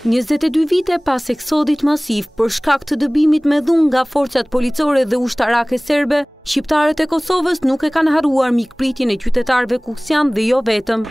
Njëzet e dy vite pas eksodit masiv për shkak të dëbimit me dhunë nga forcat policore dhe ushtarake serbe, shqiptarët e Kosovës nuk e kanë harruar mikpritjen e qytetarëve kuksianë dhe jo vetëm.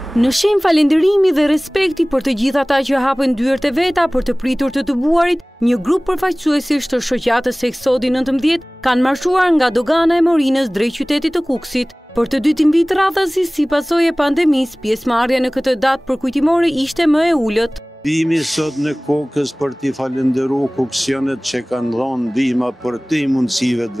Në shenjë falënderimi dhe respekti për të gjithë ata që hapën dyert e veta për të pritur të dëbuarit, një grup përfaqësuesish të shoqatës Eksodi nëntëdhjetë, Kanë marshuar nga dogana e Morinës drejt qytetit të Kukësit, për të dytin vit radhazi si pasojë e pandemisë, pjesëmarrja në këtë datë përkujtimore ishte më e ulët. Jemi sot në Kukës për t'i falënderu kuksianët që kanë dhonë ndihma përtej mundësive të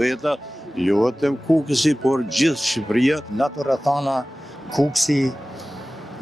veta, jo vetëm Kukësi por gjithë Shqipëria. Në ato rrethana Kukësi,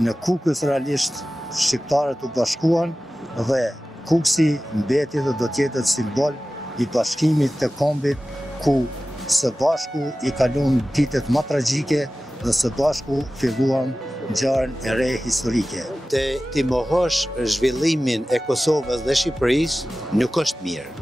në Kukës realisht shqiptarët u bashkuan dhe, Kukësi mbeti dhe do të jetë simbol i bashkimit të kombit ku së bashku i kalum ditët ma tragjike dhe së bashku filluam ngjarjen e re historike. Të t'i mohosh zhvillimin e Kosovës dhe Shqipërisë nuk është mirë.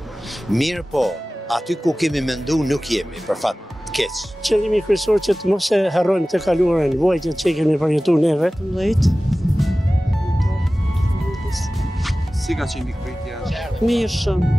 Mirëpo, Aty ku kemi mendu nuk jemi, për fat të keq. Qëllimi kryesor që të mos e harrojmë të kaluarën, vuajtjet që i kemi përjetu neve. Të mëdhejt në dorë të familjes. Si ka qenë mikpritja? Mirë shumë.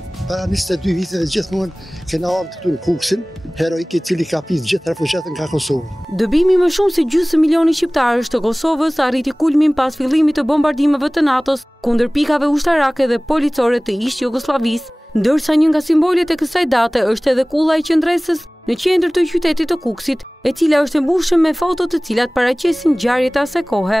Para njëzet e dy viteve gjithmonë kena ardhur këtu në Kukësin heroik, i cili ka prit gjithë refugjatët nga Kosova. Dëbimi i më shumë se gjysmë milioni shqiptarësh të Kosovës arriti kulmin pas fillimit të bombardimeve të NATO-s kundër pikave ushtarake dhe policore të ish Jugosllavisë, ndërsa një nga simbolet e kësaj date është edhe kulla e qëndresës në qendër të qytetit të Kukësit, e cila është e mbushur me foto të cilat paraqesin ngjarjet e asaj kohe.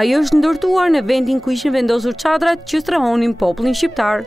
Ajo është ndërtuar në vendin ku ishin vendosur çadrat që strehonin popullin shqiptar.